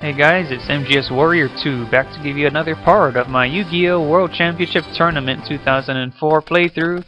Hey guys, it's MGS Warrior 2 back to give you another part of my Yu-Gi-Oh! World Championship Tournament 2004 playthrough.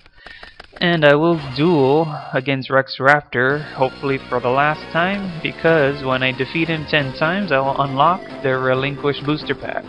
And I will duel against Rex Raptor, hopefully for the last time, because when I defeat him 10 times, I will unlock the Relinquish Booster Pack.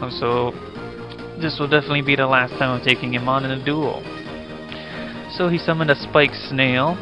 Oh, so, this will definitely be the last time I'm taking him on in a duel. So he summoned a Spike Snail,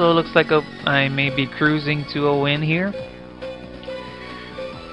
so it looks like a, I may be cruising to a win here.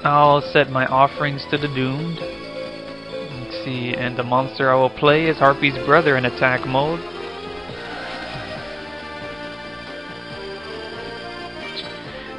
I'll set my offerings to the doomed. Let's see, and the monster I will play is Harpy's brother in attack mode.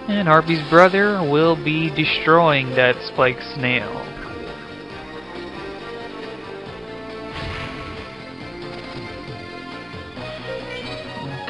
And Harpy's brother will be destroying that spike snail.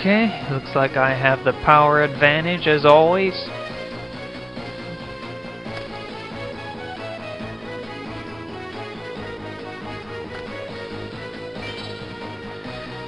Okay, looks like I have the power advantage as always.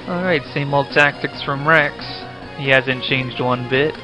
Alright, same old tactics from Rex. He hasn't changed one bit.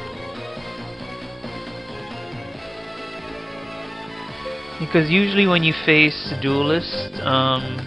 Because usually when you face duelists, um,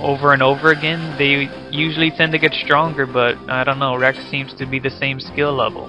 over and over again, they usually tend to get stronger, but I don't know, Rex seems to be the same skill level.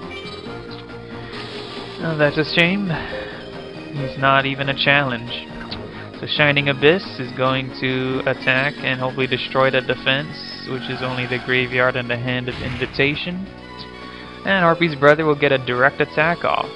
Oh, that's a shame. He's not even a challenge. So Shining Abyss is going to attack and hopefully destroy the defense, which is only the graveyard and the hand of invitation. And Harpy's brother will get a direct attack off.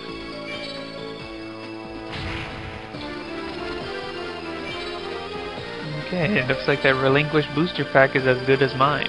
Okay, it looks like that relinquished booster pack is as good as mine.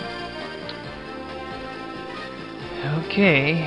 Okay,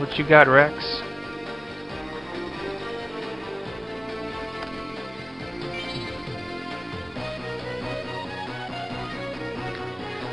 what you got, Rex?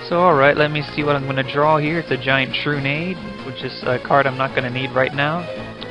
So alright, let me see what I'm going to draw here. It's a giant Trunade, which is a card I'm not going to need right now,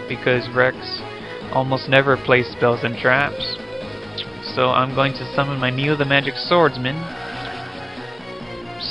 because Rex almost never plays spells and traps so I'm going to summon my Neo the Magic Swordsman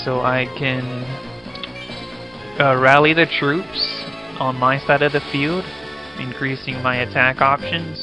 so I can uh, rally the troops on my side of the field, increasing my attack options.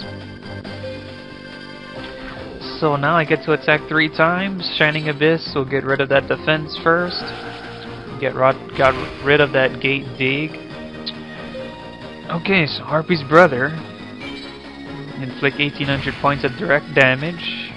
So now I get to attack three times. Shining Abyss will get rid of that defense first. Get got rid of that Gate Deeg. Okay, so Harpy's brother inflict 1800 points of direct damage.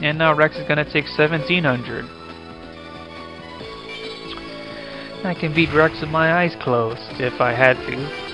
And now Rex is gonna take 1700. I can beat Rex with my eyes closed if I had to.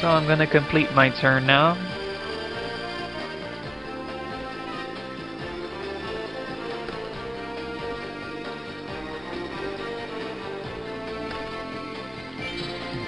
So I'm gonna complete my turn now.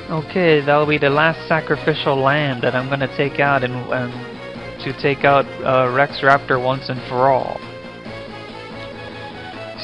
Okay, that'll be the last sacrificial lamb that I'm gonna take out and um, to take out uh, Rex Raptor once and for all.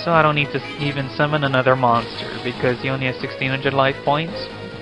So I don't need to even summon another monster because he only has 1600 life points.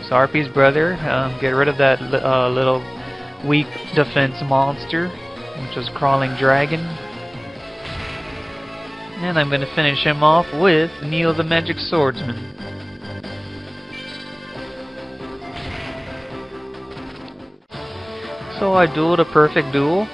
So Harpy's brother, um, get rid of that li uh, little weak defense monster, which is Crawling Dragon. And I'm gonna finish him off with Neo the Magic Swordsman. So I dueled a perfect duel.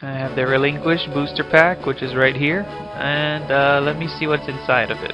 I have the Relinquish booster pack, which is right here, and uh, let me see what's inside of it.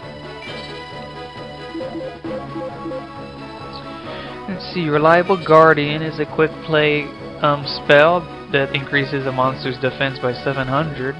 Let's see, Reliable Guardian is a quick play um, spell that increases a monster's defense by 700,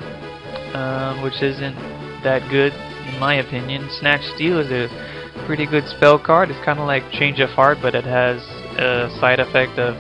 um, which isn't that good in my opinion. Snatch Steal is a pretty good spell card. It's kind of like Change of Heart, but it has a side effect of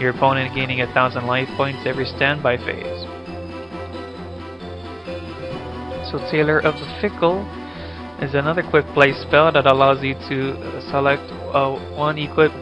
your opponent gaining a thousand life points every standby phase. So Tailor of the Fickle is another quick play spell that allows you to uh, select uh, one equipped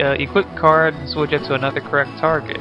uh, equipped card and switch it to another correct target.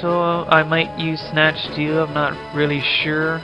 So I might use Snatch Steal, I'm not really sure.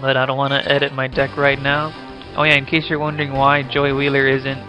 But I don't want to edit my deck right now. Oh yeah, in case you're wondering why Joey Wheeler isn't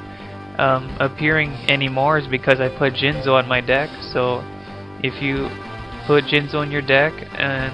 um, appearing anymore is because I put Jinzo on my deck. So if you put Jinzo on your deck and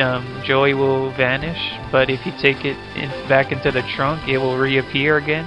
um, Joey will vanish, but if you take it in, back into the trunk, it will reappear again.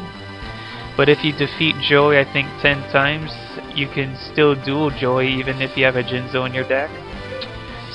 But if you defeat Joey, I think 10 times, you can still duel Joey even if you have a Jinzo in your deck.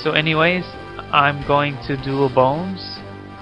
So anyways, I'm going to duel Bonz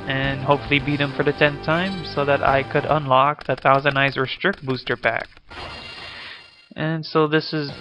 and hopefully beat him for the 10th time so that I could unlock the Thousand Eyes Restrict Booster Pack. And so this is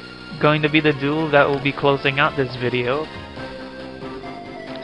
going to be the duel that will be closing out this video.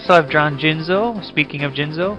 So I've drawn Jinzo. Speaking of Jinzo,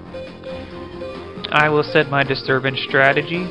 I will set my Disturbance strategy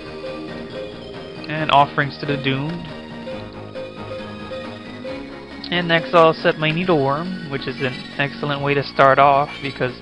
and Offerings to the Doomed. And next I'll set my Needleworm, which is an excellent way to start off because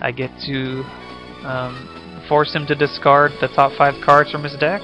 I get to um, force him to discard the top 5 cards from his deck.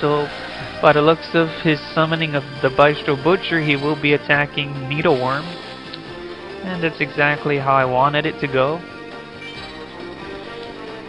So, by the looks of his summoning of the Bistro Butcher, he will be attacking Needleworm. And that's exactly how I wanted it to go.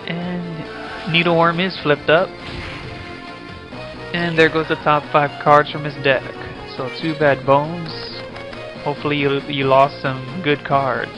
And Needleworm is flipped up. And there goes the top 5 cards from his deck. So too bad Bonz. Hopefully you, you lost some good cards.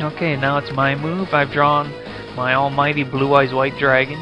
Okay, now it's my move. I've drawn my almighty Blue Eyes White Dragon.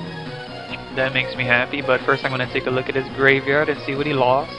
That makes me happy, but first I'm going to take a look at his graveyard and see what he lost.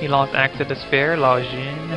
He lost Axe of Despair, La Jinn,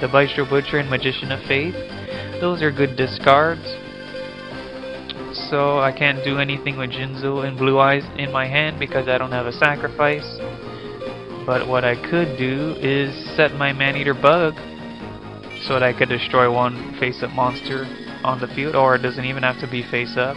the Bistro Butcher, and Magician of Faith. Those are good discards. So I can't do anything with Jinzo and Blue Eyes in my hand because I don't have a sacrifice. But what I could do is set my Maneater Bug so that I could destroy one face-up monster on the field, or it doesn't even have to be face-up.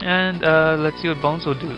And uh, let's see what Bonz will do.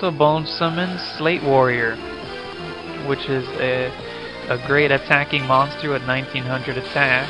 So Bonz summons Slate Warrior, which is a, a great attacking monster with 1900 attack.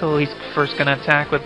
So he's first going to attack with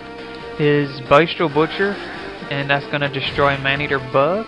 his Bistro Butcher, and that's going to destroy Maneater Bug.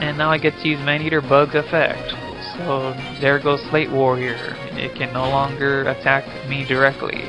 And now I get to use Maneater Bug's effect. So there goes Slate Warrior. It can no longer attack me directly.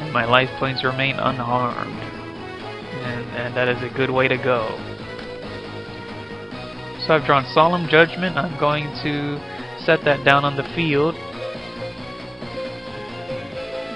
And my life points remain unharmed. And, and that is a good way to go. So I've drawn Solemn Judgment. I'm going to set that down on the field.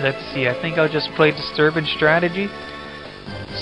Let's see, I think I'll just play Disturbance Strategy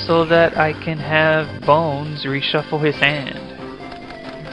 so that I can have Bonz reshuffle his hand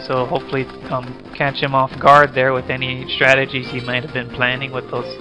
so hopefully um, catch him off guard there with any strategies he might have been planning with those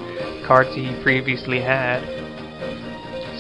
cards he previously had.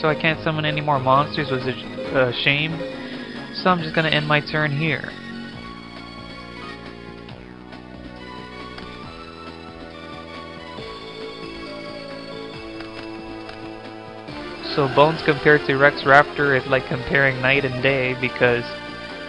So I can't summon any more monsters, was a shame. So I'm just going to end my turn here. So Bonz compared to Rex Raptor is like comparing night and day because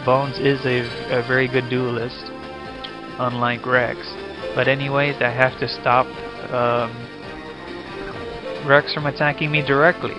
Bonz is a, a very good duelist, unlike Rex. But anyways, I have to stop um, Rex from attacking me directly.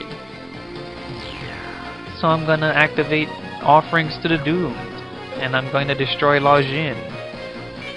So I'm gonna activate Offerings to the Doomed, and I'm going to destroy La Jinn.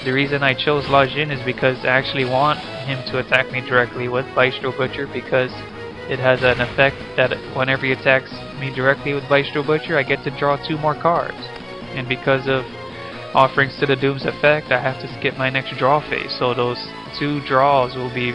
The reason I chose La Jinn is because I actually want him to attack me directly with Bistro Butcher because it has an effect that whenever he attacks me directly with Bistro Butcher, I get to draw two more cards and because of offerings to the Doom's effect, I have to skip my next draw phase. So those two draws will be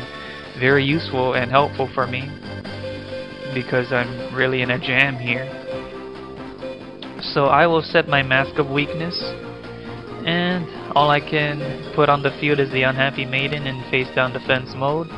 very useful and helpful for me because I'm really in a jam here. So I will set my Mask of Weakness and all I can put on the field is the Unhappy Maiden in face down defense mode.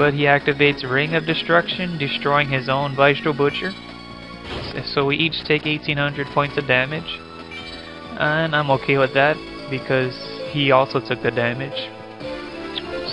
But he activates Ring of Destruction, destroying his own Bistro Butcher. So we each take 1800 points of damage. And I'm okay with that because he also took the damage.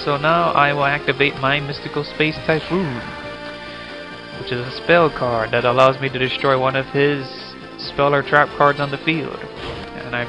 So now I will activate my Mystical Space Typhoon, which is a spell card that allows me to destroy one of his spell or trap cards on the field. And I,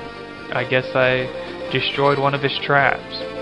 I guess I destroyed one of his traps,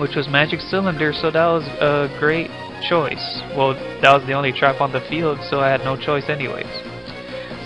which was Magic Cylinder, so that was a great choice. Well, that was the only trap on the field, so I had no choice anyways.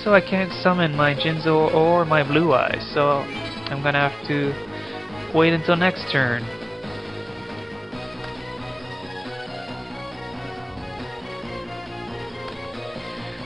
So I can't summon my Jinzo or my Blue Eyes, so I'm gonna have to wait until next turn.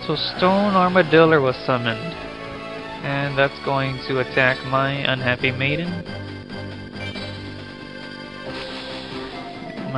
So Stone Armadillo was summoned. And that's going to attack my Unhappy Maiden.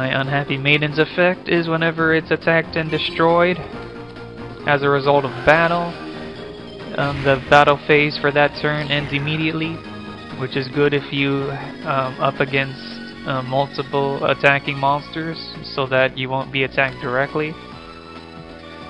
My Unhappy Maiden's effect is whenever it's attacked and destroyed as a result of battle, um, the battle phase for that turn ends immediately, which is good if you um, up against uh, multiple attacking monsters so that you won't be attacked directly.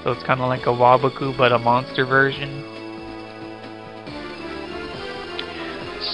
So it's kind of like a Waboku but a monster version.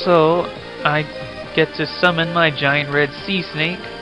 So I get to summon my giant red sea snake.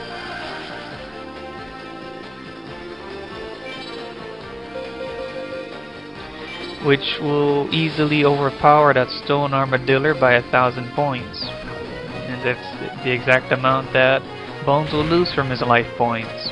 Which will easily overpower that stone armadillo by a thousand points. And that's the exact amount that Bonz will lose from his life points.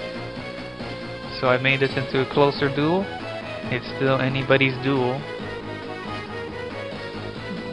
So I made this into a closer duel. It's still anybody's duel.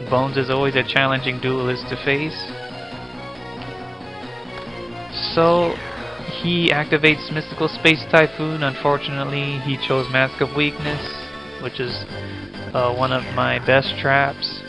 Bonz is always a challenging duelist to face. So he activates Mystical Space Typhoon. Unfortunately, he chose Mask of Weakness, which is uh, one of my best traps.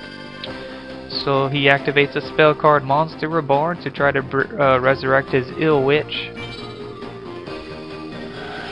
So he activates a spell card Monster Reborn to try to uh, resurrect his Ill Witch.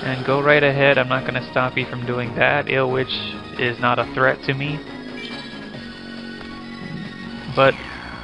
And go right ahead, I'm not going to stop you from doing that. Ill Witch is not a threat to me. But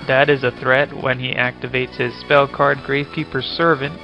that is a threat when he activates his spell card Gravekeeper Servant.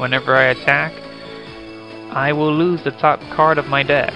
Whenever I attack, I will lose the top card of my deck.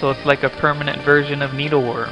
So it's like a permanent version of Needleworm.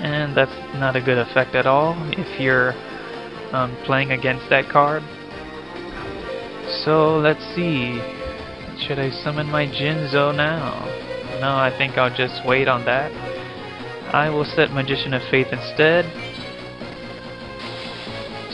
And that's not a good effect at all if you're um, playing against that card. So let's see. Should I summon my Jinzo now? No, I think I'll just wait on that. I will set Magician of Faith instead.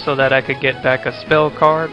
So that I could get back a spell card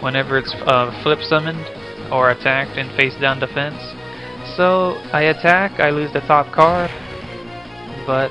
whenever it's uh, flip summoned or attacked in face down defense. So I attack, I lose the top card, but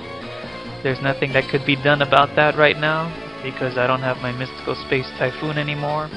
there's nothing that could be done about that right now because I don't have my Mystical Space Typhoon anymore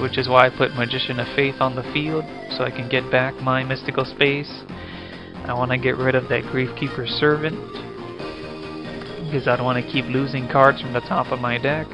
which is why I put Magician of Faith on the field, so I can get back my Mystical Space. I want to get rid of that Gravekeeper Servant, because I don't want to keep losing cards from the top of my deck.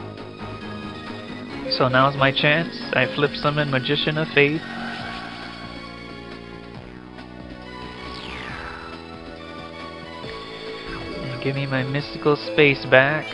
So now's my chance. I flip summon Magician of Faith. Give me my Mystical Space back.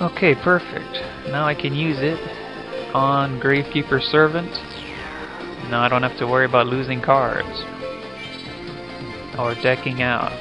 Okay, perfect. Now I can use it on Gravekeeper Servant. Now I don't have to worry about losing cards. Or decking out.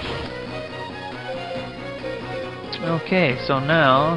Okay, so now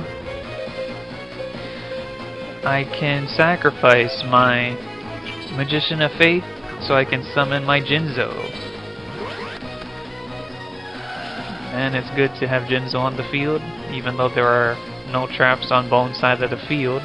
I can sacrifice my Magician of Faith so I can summon my Jinzo. And it's good to have Jinzo on the field, even though there are no traps on both sides of the field.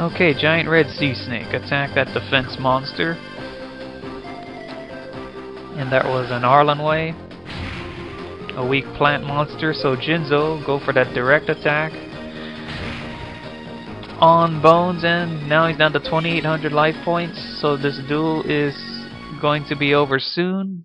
Okay, giant red sea snake. Attack that defense monster. And that was an Arlownay. A weak plant monster, so Jinzo, go for that direct attack. On Bonz, and now he's down to 2800 life points, so this duel is going to be over soon.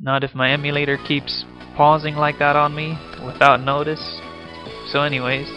Not if my emulator keeps pausing like that on me without notice. So anyways,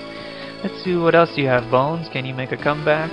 let's see what else you have, Bonz. Can you make a comeback?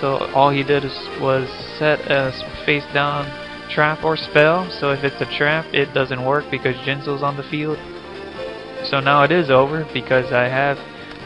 So all he did was set a face down trap or spell. So if it's a trap, it doesn't work because Jinzo's on the field. So now it is over because I have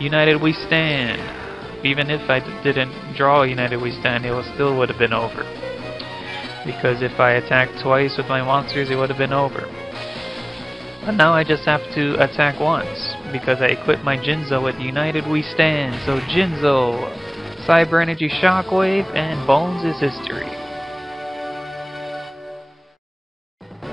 United We Stand. Even if I didn't draw United We Stand, it still would have been over. Because if I attacked twice with my monsters, it would have been over. But now I just have to attack once, because I equipped my Jinzo with United We Stand. So Jinzo, Cyber Energy Shockwave, and Bonz is history.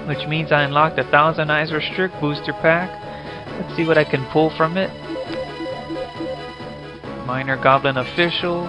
Which means I unlocked a Thousand Eyes Restrict booster pack. Let's see what I can pull from it. Minor Goblin Official.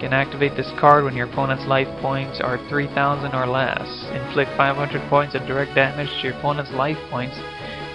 Can activate this card when your opponent's life points are 3000 or less. Inflict 500 points of direct damage to your opponent's life points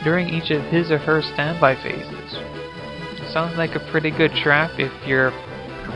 during each of his or her standby phases. Sounds like a pretty good trap if your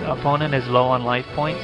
opponent is low on life points.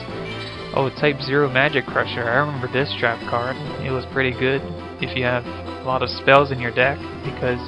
Oh, Type 0 Magic Crusher. I remember this trap card. It was pretty good if you have a lot of spells in your deck, because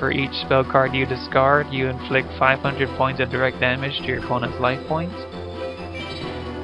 for each spell card you discard, you inflict 500 points of direct damage to your opponent's life points.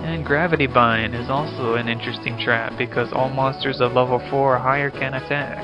And Gravity Bind is also an interesting trap because all monsters of level 4 or higher can attack.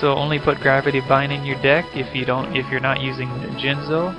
So only put Gravity Bind in your deck if you don't if you're not using Jinzo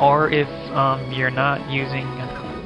or if um, you're not using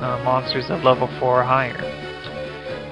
uh, monsters of level 4 or higher.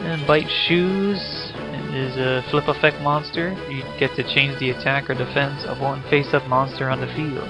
And Bite Shoes is a flip effect monster. You get to change the attack or defense of one face-up monster on the field.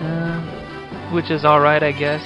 Uh, which is alright, I guess.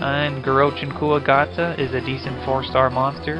And Girochin Kuwagata is a decent 4-star monster,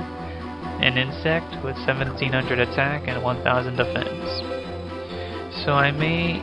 an insect with 1700 attack and 1000 defense. So I may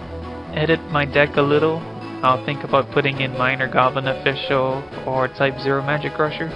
edit my deck a little. I'll think about putting in Minor Goblin Official or Type 0 Magic Crusher.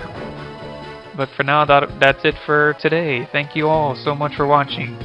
But for now, that, that's it for today. Thank you all so much for watching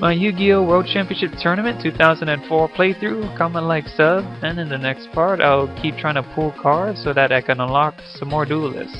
my Yu-Gi-Oh! World Championship Tournament 2004 playthrough, comment, like, sub, and in the next part I'll keep trying to pull cards so that I can unlock some more duelists.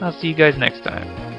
I'll see you guys next time.